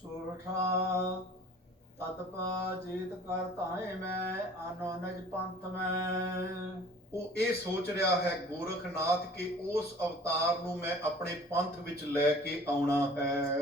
ਸੁਰਠਾ ਤਤਪਾ ਜੀਤ ਕਰ ਤਾਏ ਮੈਂ ਆਨੋ ਨਜ ਪੰਥ ਮੈਂ। ਉਹ ਇਹ ਸੋਚ ਰਿਹਾ ਹੈ ਗੋਰਖਨਾਥ ਕਿ ਉਸ ਅਵਤਾਰ ਨੂੰ ਮੈਂ ਆਪਣੇ ਪੰਥ ਵਿੱਚ ਲੈ ਕੇ ਆਉਣਾ ਹੈ।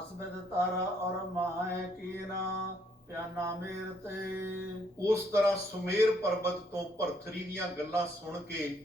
ਅਸਬਦ ਤਾਰਾ ਔਰ ਮਾਏ ਕੀਨਾ। ਪਿਆਨਾ ਮੇਰ ਤੇ। ਉਸ ਤਰ੍ਹਾਂ ਸੁਮੇਰ ਪਰਬਤ ਤੋਂ ਭਰਥਰੀ ਦੀਆਂ ਗੱਲਾਂ ਸੁਣ ਕੇ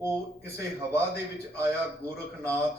ਉਹ ਕਿਸੇ ਹਵਾ ਦੇ ਵਿੱਚ ਆਇਆ, ਗੋਰਖਨਾਥ,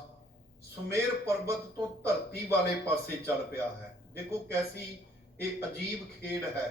ਸੁਮੇਰ ਪਰਬਤ ਤੋਂ ਧਰਤੀ ਵਾਲੇ ਪਾਸੇ ਚੱਲ ਪਿਆ ਹੈ। ਦੇਖੋ ਕੈਸੀ ਇਹ ਅਜੀਬ ਖੇਡ ਹੈ।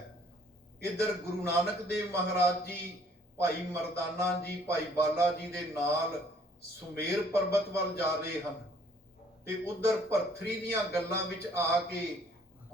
ਇੱਧਰ ਗੁਰੂ ਨਾਨਕ ਦੇਵ ਮਹਾਰਾਜ ਜੀ, ਭਾਈ ਮਰਦਾਨਾ ਜੀ, ਭਾਈ ਬਾਲਾ ਜੀ ਦੇ ਨਾਲ ਸੁਮੇਰ ਪਰਬਤ ਵੱਲ ਜਾ ਰਹੇ ਹਨ ਤੇ ਉਧਰ ਭਰਥਰੀ ਦੀਆਂ ਗੱਲਾਂ ਵਿੱਚ ਆ ਕੇ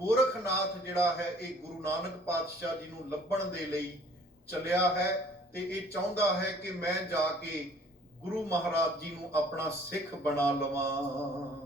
ਗੋਰਖਨਾਥ ਜਿਹੜਾ ਹੈ ਇਹ ਗੁਰੂ ਨਾਨਕ ਪਾਤਸ਼ਾਹ ਜੀ ਨੂੰ ਲੱਭਣ ਦੇ ਲਈ ਚੱਲਿਆ ਹੈ ਤੇ ਇਹ ਚਾਹੁੰਦਾ ਹੈ ਕਿ ਮੈਂ ਜਾ ਕੇ ਗੁਰੂ ਮਹਾਰਾਜ ਜੀ ਨੂੰ ਆਪਣਾ ਸਿੱਖ ਬਣਾ ਲਵਾਂ।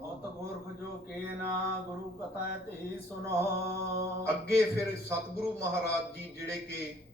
ਔਤ ਗੋਰਖ ਜੋ ਕੀਨਾ ਗੁਰੂ ਕਥਾ ਤੇ ਸੁਨੋ। ਅੱਗੇ ਫਿਰ ਸਤਿਗੁਰੂ ਮਹਾਰਾਜ ਜੀ ਜਿਹੜੇ ਕਿ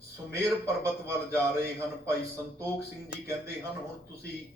ਸੁਮੇਰ ਪਰਬਤ ਵੱਲ ਜਾ ਰਹੇ ਹਨ ਭਾਈ ਸੰਤੋਖ ਸਿੰਘ ਜੀ ਕਹਿੰਦੇ ਹਨ ਹੁਣ ਤੁਸੀਂ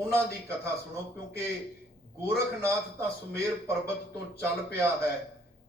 ਉਹਨਾਂ ਦੀ ਕਥਾ ਸੁਣੋ ਕਿਉਂਕਿ ਗੋਰਖਨਾਥ ਤਾਂ ਸੁਮੇਰ ਪਰਬਤ ਤੋਂ ਚੱਲ ਪਿਆ ਹੈ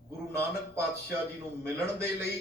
ਗੁਰੂ ਨਾਨਕ ਪਾਤਸ਼ਾਹ ਜੀ ਨੂੰ ਮਿਲਣ ਦੇ ਲਈ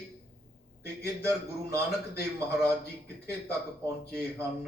ਤੇ ਇੱਧਰ ਗੁਰੂ ਨਾਨਕ ਦੇਵ ਮਹਾਰਾਜ ਜੀ ਕਿੱਥੇ ਤੱਕ ਪਹੁੰਚੇ ਹਨ?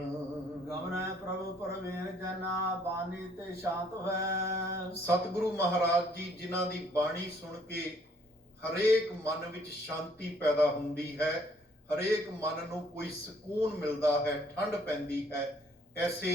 ਗਮਨੈ ਪ੍ਰਭੂ ਪਰਵੇਨ ਜਨਾ ਬਾਣੀ ਤੇ ਸ਼ਾਂਤ ਹੈ ਸਤਿਗੁਰੂ ਮਹਾਰਾਜ ਜੀ ਜਿਨ੍ਹਾਂ ਦੀ ਬਾਣੀ ਸੁਣ ਕੇ ਹਰੇਕ ਮਨ ਵਿੱਚ ਸ਼ਾਂਤੀ ਪੈਦਾ ਹੁੰਦੀ ਹੈ ਹਰੇਕ ਮਨ ਨੂੰ ਕੋਈ ਸਕੂਨ ਮਿਲਦਾ ਹੈ ਠੰਡ ਪੈਂਦੀ ਹੈ ਐਸੇ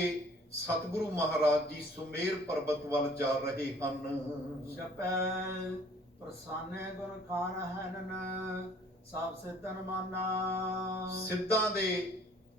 ਸਤਿਗੁਰੂ ਮਹਾਰਾਜ ਜੀ ਸੁਮੇਰ ਪਰਬਤ ਵੱਲ ਜਾ ਰਹੇ ਹਨ। ਛਪੈ ਪ੍ਰਸਾਨੇ ਗੁਣ ਖਾਨ ਹੈਨਨ ਸਭ ਸਿੱਧਨ ਮਾਨਾ। ਸਿੱਧਾਂ ਦੇ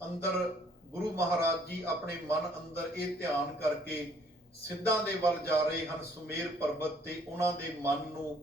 ਅੰਦਰ ਗੁਰੂ ਮਹਾਰਾਜ ਜੀ ਆਪਣੇ ਮਨ ਅੰਦਰ ਇਹ ਧਿਆਨ ਕਰਕੇ ਸਿੱਧਾਂ ਦੇ ਵੱਲ ਜਾ ਰਹੇ ਹਨ ਸੁਮੇਰ ਪਰਬਤ ਤੇ ਉਹਨਾਂ ਦੇ ਮਨ ਨੂੰ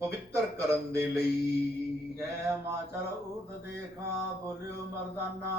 ਪਵਿੱਤਰ ਕਰਨ ਦੇ ਲਈ। ਜੈ ਮਾਚਲ ਉਰਦ ਦੇਖਾ ਬੋਲਿਓ ਮਰਦਾਨਾ।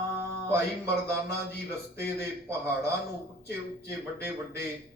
ਭਾਈ ਮਰਦਾਨਾ ਜੀ ਰਸਤੇ ਦੇ ਪਹਾੜਾਂ ਨੂੰ ਉੱਚੇ ਉੱਚੇ ਵੱਡੇ ਵੱਡੇ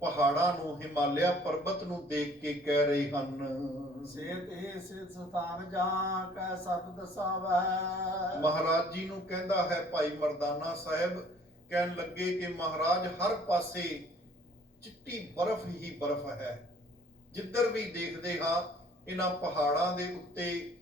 ਪਹਾੜਾਂ ਨੂੰ ਹਿਮਾਲਿਆ ਪਰਬਤ ਨੂੰ ਦੇਖ ਕੇ ਕਹਿ ਰਹੇ ਹਨ। ਸੇਤ ਇਹ ਸਿਧ ਸਥਾਨ ਜਾਂ ਕੈ ਸਤ ਦਸਾਵੈ। ਮਹਾਰਾਜ ਜੀ ਨੂੰ ਕਹਿੰਦਾ ਹੈ ਭਾਈ ਮਰਦਾਨਾ ਸਾਹਿਬ ਕਹਿਣ ਲੱਗੇ ਕਿ ਮਹਾਰਾਜ ਹਰ ਪਾਸੇ ਚਿੱਟੀ ਬਰਫ਼ ਹੀ ਬਰਫ਼ ਹੈ। ਜਿੱਧਰ ਵੀ ਦੇਖਦੇ ਹਾਂ ਇਹਨਾਂ ਪਹਾੜਾਂ ਦੇ ਉੱਤੇ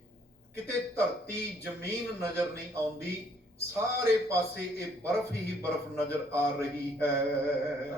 ਕਿਤੇ ਧਰਤੀ ਜ਼ਮੀਨ ਨਜ਼ਰ ਨਹੀਂ ਆਉਂਦੀ ਸਾਰੇ ਪਾਸੇ ਇਹ ਬਰਫ਼ ਹੀ ਬਰਫ਼ ਨਜ਼ਰ ਆ ਰਹੀ ਹੈ।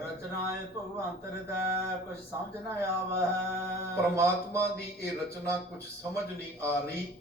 ਰਚਨਾਏ ਭਗਵੰਤ ਹਿਰਦੈ ਕੁਛ ਸਮਝ ਨਾ ਆਵੈ। ਪਰਮਾਤਮਾ ਦੀ ਇਹ ਰਚਨਾ ਕੁਝ ਸਮਝ ਨਹੀਂ ਆ ਰਹੀ।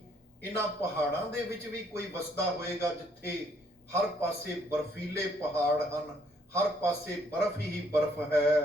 ਇਹਨਾਂ ਪਹਾੜਾਂ ਦੇ ਵਿੱਚ ਵੀ ਕੋਈ ਵਸਦਾ ਹੋਏਗਾ ਜਿੱਥੇ ਹਰ ਪਾਸੇ ਬਰਫੀਲੇ ਪਹਾੜ ਹਨ। ਹਰ ਪਾਸੇ ਬਰਫ਼ ਹੀ ਬਰਫ਼ ਹੈ।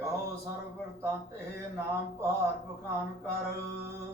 ਕਹੋ ਸਰਵ ਤੰਤ ਇਹ ਨਾਮ ਭਾਰ ਬਖਾਨ ਕਰ।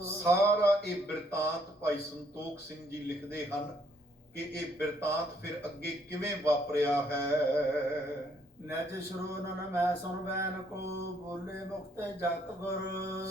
ਸਾਰਾ ਇਹ ਬਿਰਤਾਂਤ ਭਾਈ ਸੰਤੋਖ ਸਿੰਘ ਜੀ ਲਿਖਦੇ ਹਨ ਕਿ ਇਹ ਬਿਰਤਾਂਤ ਫਿਰ ਅੱਗੇ ਕਿਵੇਂ ਵਾਪਰਿਆ ਹੈ। ਨਿਜ ਸ਼ਰੂਨਨ ਮੈਂ ਸੁਨ ਬੈਨ ਕੋ ਬੋਲੇ ਮੁਕਤੇ ਗੁਰ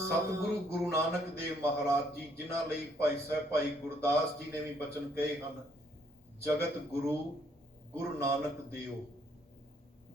ਸਤਿਗੁਰੂ ਗੁਰੂ ਨਾਨਕ ਦੇਵ ਮਹਾਰਾਜ ਜੀ ਜਿਨ੍ਹਾਂ ਲਈ ਭਾਈ ਸਾਹਿਬ ਭਾਈ ਗੁਰਦਾਸ ਜੀ ਨੇ ਵੀ ਬਚਨ ਕਹੇ ਹਨ ਜਗਤ ਗੁਰੂ ਗੁਰੂ ਨਾਨਕ ਦੇਵ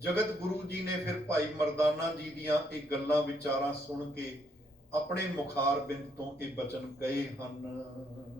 ਜਗਤ ਗੁਰੂ ਜੀ ਨੇ ਫਿਰ ਭਾਈ ਮਰਦਾਨਾ ਜੀ ਦੀਆਂ ਇਹ ਗੱਲਾਂ ਵਿਚਾਰਾਂ ਸੁਣ ਕੇ ਆਪਣੇ ਮੁਖਾਰ ਬਿੰਦ ਤੋਂ ਇਹ ਬਚਨ ਕਹੇ ਹਨ।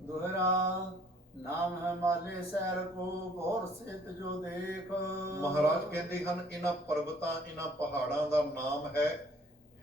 ਦੁਹਰਾ ਨਾਮ ਹੈ ਮਾਲੇ ਸੈਰ ਕੋ ਭੋਰ ਸਿਤ ਜੋ ਦੇਖ। ਮਹਾਰਾਜ ਕਹਿੰਦੇ ਹਨ ਇਹਨਾਂ ਪਰਬਤਾਂ ਇਹਨਾਂ ਪਹਾੜਾਂ ਦਾ ਨਾਮ ਹੈ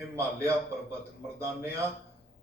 ਹਿਮਾਲਿਆ ਪਰਬਤ। ਮਰਦਾਨਿਆਂ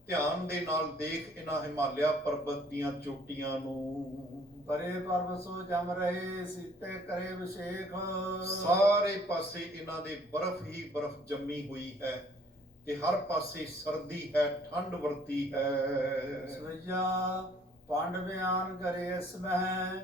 ਧਿਆਨ ਦੇ ਨਾਲ ਦੇਖ ਇਹਨਾਂ ਹਿਮਾਲਿਆ ਪਰਬਤ ਦੀਆਂ ਚੋਟੀਆਂ ਨੂੰ। ਪਰੇ ਪਰਬ ਸੋ ਜਮ ਰਹੇ ਸੀਤੇ ਕਰੇ ਵਿਸ਼ੇਖ। ਸਾਰੇ ਪਾਸੇ ਇਹਨਾਂ ਦੇ ਬਰਫ਼ ਹੀ ਬਰਫ਼ ਜੰਮੀ ਹੋਈ ਹੈ ਤੇ ਹਰ ਪਾਸੇ ਸਰਦੀ ਹੈ ਠੰਡ ਵਰਤੀ ਹੈ। ਸਵਈਆ ਪੰਡ ਬਿਆਨ ਕਰੇ ਇਸ ਮਹਿ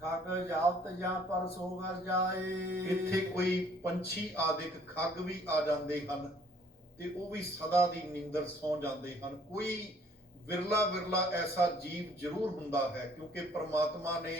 ਖਗ ਜਾਪਤ ਜਾਂ ਪਰ ਸੋਗਰ ਜਾਏ। ਇੱਥੇ ਕੋਈ ਪੰਛੀ ਆਦਿਕ ਖੱਗ ਵੀ ਆ ਜਾਂਦੇ ਹਨ ਤੇ ਉਹ ਵੀ ਸਦਾ ਦੀ ਨਿੰਦਰ ਸੌ ਜਾਂਦੇ ਹਨ। ਕੋਈ ਵਿਰਲਾ ਵਿਰਲਾ ਐਸਾ ਜੀਵ ਜ਼ਰੂਰ ਹੁੰਦਾ ਹੈ ਕਿਉਂਕਿ ਪ੍ਰਮਾਤਮਾ ਨੇ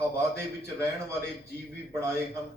ਹਵਾ ਦੇ ਵਿੱਚ ਰਹਿਣ ਵਾਲੇ ਜੀਵ ਵੀ ਬਣਾਏ ਹਨ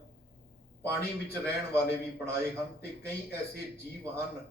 ਪਾਣੀ ਵਿੱਚ ਰਹਿਣ ਵਾਲੇ ਵੀ ਬਣਾਏ ਹਨ ਤੇ ਕਈ ਐਸੇ ਜੀਵ ਹਨ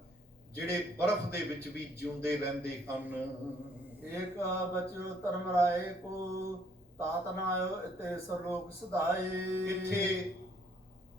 ਜਿਹੜੇ ਬਰਫ਼ ਦੇ ਵਿੱਚ ਵੀ ਜਿਉਂਦੇ ਰਹਿੰਦੇ ਹਨ। ਏਕ ਬਚੋ ਧਰਮ ਰਾਏ ਕੋ ਤਾਤ ਨਾ ਆਇਓ ਇਤੇ ਸਰਲੋਕ ਸਦਾਏ ਇੱਥੇ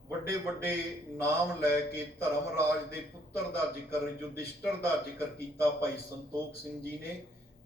ਵੱਡੇ ਵੱਡੇ ਨਾਮ ਲੈ ਕੇ ਧਰਮ ਰਾਜ ਦੇ ਪੁੱਤਰ ਦਾ ਜ਼ਿਕਰ ਯੁਧਿਸ਼ਟਰ ਦਾ ਜ਼ਿਕਰ ਕੀਤਾ ਭਾਈ ਸੰਤੋਖ ਸਿੰਘ ਜੀ ਨੇ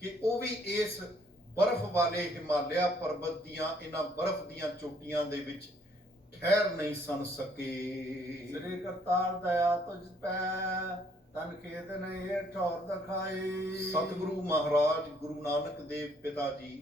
ਕਿ ਉਹ ਵੀ ਇਸ ਬਰਫ਼ ਵਾਲੇ ਹਿਮਾਲਿਆ ਪਰਬਤ ਦੀਆਂ ਇਹਨਾਂ ਬਰਫ਼ ਦੀਆਂ ਚੋਟੀਆਂ ਦੇ ਵਿੱਚ ਠਹਿਰ ਨਹੀਂ ਸਨ ਸਕੇ। ਸ੍ਰੀ ਕਰਤਾਰ ਦਇਆ ਤੁਝ ਪੈ ਤਨ ਖੇਤ ਨਹੀਂ ਠੌਰ ਦਖਾਈ। ਸਤਿਗੁਰੂ ਮਹਾਰਾਜ ਗੁਰੂ ਨਾਨਕ ਦੇਵ ਪਿਤਾ ਜੀ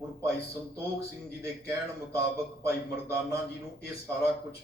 ਹੁਣ ਭਾਈ ਸੰਤੋਖ ਸਿੰਘ ਜੀ ਦੇ ਕਹਿਣ ਮੁਤਾਬਕ ਭਾਈ ਮਰਦਾਨਾ ਜੀ ਨੂੰ ਇਹ ਸਾਰਾ ਕੁਝ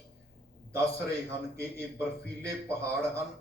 ਦੱਸ ਰਹੇ ਹਨ ਕਿ ਇਹ ਬਰਫੀਲੇ ਪਹਾੜ ਹਨ।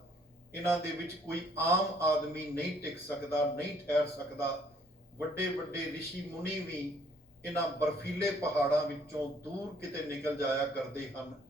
ਇਹਨਾਂ ਦੇ ਵਿੱਚ ਕੋਈ ਆਮ ਆਦਮੀ ਨਹੀਂ ਟਿਕ ਸਕਦਾ, ਨਹੀਂ ਠਹਿਰ ਸਕਦਾ। ਵੱਡੇ ਵੱਡੇ ઋષਿ ਮੁਨੀ ਵੀ ਇਹਨਾਂ ਬਰਫੀਲੇ ਪਹਾੜਾਂ ਵਿੱਚੋਂ ਦੂਰ ਕਿਤੇ ਨਿਕਲ ਜਾਇਆ ਕਰਦੇ ਹਨ।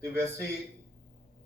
ਤੇ ਵੈਸੇ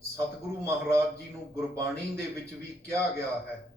ਸਤਿਗੁਰੂ ਮਹਾਰਾਜ ਜੀ ਨੂੰ ਗੁਰਬਾਣੀ ਦੇ ਵਿੱਚ ਵੀ ਕਿਹਾ ਗਿਆ ਹੈ।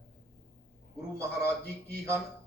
ਗੁਰੂ ਮਹਾਰਾਜ ਜੀ ਕੀ ਹਨ?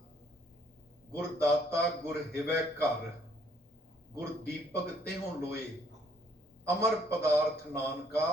ਗੁਰਦਾਤਾ ਗੁਰ ਹਿਵੈ ਘਰ, ਗੁਰ ਦੀਪਕ ਤੇਹੋਂ ਲੋਏ, ਅਮਰ ਪਦਾਰਥ ਨਾਨਕਾ,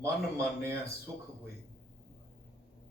ਮਨ ਮਾਨਿਆ ਸੁਖ ਹੋਏ।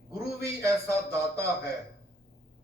ਗੁਰੂ ਵੀ ਐਸਾ ਦਾਤਾ ਹੈ,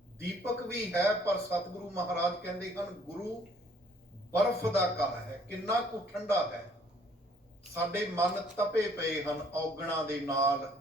ਦੀਪਕ ਵੀ ਹੈ, ਪਰ ਸਤਿਗੁਰੂ ਮਹਾਰਾਜ ਕਹਿੰਦੇ ਹਨ, ਗੁਰੂ ਬਰਫ਼ ਦਾ ਘਰ ਹੈ, ਕਿੰਨਾ ਕੁ ਠੰਡਾ ਹੈ। ਸਾਡੇ ਮਨ ਤਪੇ ਪਏ ਹਨ ਔਗਣਾ ਦੇ ਨਾਲ,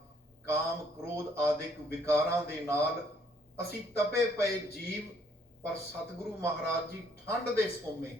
ਕਾਮ, ਕ੍ਰੋਧ ਆਦਿਕ ਵਿਕਾਰਾਂ ਦੇ ਨਾਲ। ਅਸੀਂ ਤਪੇ ਪਏ ਜੀਵ ਪਰ ਸਤਿਗੁਰੂ ਮਹਾਰਾਜ ਜੀ ਠੰਡ ਦੇ ਸੋਮੇ।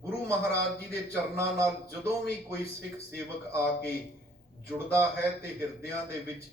ਗੁਰੂ ਮਹਾਰਾਜ ਜੀ ਦੇ ਚਰਨਾਂ ਨਾਲ ਜਦੋਂ ਵੀ ਕੋਈ ਸਿੱਖ ਸੇਵਕ ਆ ਕੇ ਜੁੜਦਾ ਹੈ ਤੇ ਹਿਰਦਿਆਂ ਦੇ ਵਿੱਚ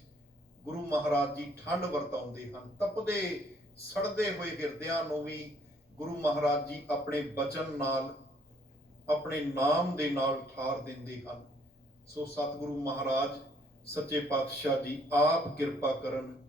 ਗੁਰੂ ਮਹਾਰਾਜ ਜੀ ਠੰਡ ਵਰਤਾਉਂਦੇ ਹਨ, ਤਪਦੇ, ਸੜਦੇ ਹੋਏ ਹਿਰਦਿਆਂ ਨੂੰ ਵੀ ਗੁਰੂ ਮਹਾਰਾਜ ਜੀ ਆਪਣੇ ਬਚਨ ਨਾਲ, ਆਪਣੇ ਨਾਮ ਦੇ ਨਾਲ ਠਾਰ ਦਿੰਦੇ ਹਨ। ਸੋ ਸਤਿਗੁਰੂ ਮਹਾਰਾਜ, ਸੱਚੇ ਪਾਤਸ਼ਾਹ ਜੀ, ਆਪ ਕਿਰਪਾ ਕਰਨ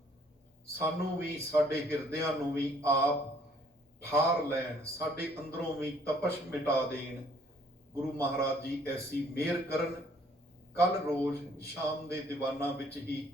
ਸਾਨੂੰ ਵੀ, ਸਾਡੇ ਹਿਰਦਿਆਂ ਨੂੰ ਵੀ ਆਪ ਠਾਰ ਲੈਣ, ਸਾਡੇ ਅੰਦਰੋਂ ਵੀ ਤਪਸ਼ ਮਿਟਾ ਦੇਣ। ਗੁਰੂ ਮਹਾਰਾਜ ਜੀ ਐਸੀ ਮਿਹਰ ਕਰਨ। ਕੱਲ ਰੋਜ਼ ਸ਼ਾਮ ਦੇ ਦੀਵਾਨਾਂ ਵਿੱਚ ਹੀ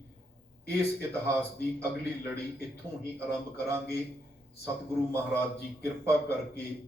ਇਸ ਇਤਿਹਾਸ ਦੀ ਅਗਲੀ ਲੜੀ ਇੱਥੋਂ ਹੀ ਆਰੰਭ ਕਰਾਂਗੇ। ਸਤਿਗੁਰੂ ਮਹਾਰਾਜ ਜੀ ਕਿਰਪਾ ਕਰਕੇ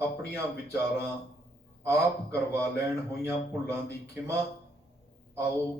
ਆਪਣੀਆਂ ਵਿਚਾਰਾਂ ਆਪ ਕਰਵਾ ਲੈਣ ਹੋਈਆਂ ਭੁੱਲਾਂ ਦੀ ਖਿਮਾ। ਆਓ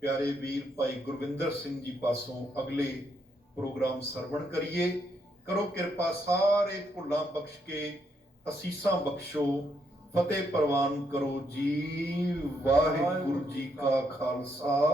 ਪਿਆਰੇ ਵੀਰ ਭਾਈ ਗੁਰਵਿੰਦਰ ਸਿੰਘ ਜੀ ਪਾਸੋਂ ਅਗਲੇ ਪ੍ਰੋਗਰਾਮ ਸਰਵਣ ਕਰੀਏ। ਕਰੋ ਕਿਰਪਾ ਸਾਰੇ ਭੁੱਲਾਂ ਬਖਸ਼ ਕੇ, ਅਸੀਸਾਂ ਬਖਸ਼ੋ। ਫਤਿਹ ਪ੍ਰਵਾਨ ਕਰੋ ਜੀ। ਵਾਹਿਗੁਰੂ ਜੀ ਕਾ ਖਾਲਸਾ।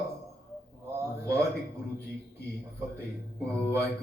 ਵਾਹਿਗੁਰੂ ਵਾਹਿਗੁਰੂ ਜੀ ਕੀ ਫਤਿਹ। ਵਾਹਿਗੁਰੂ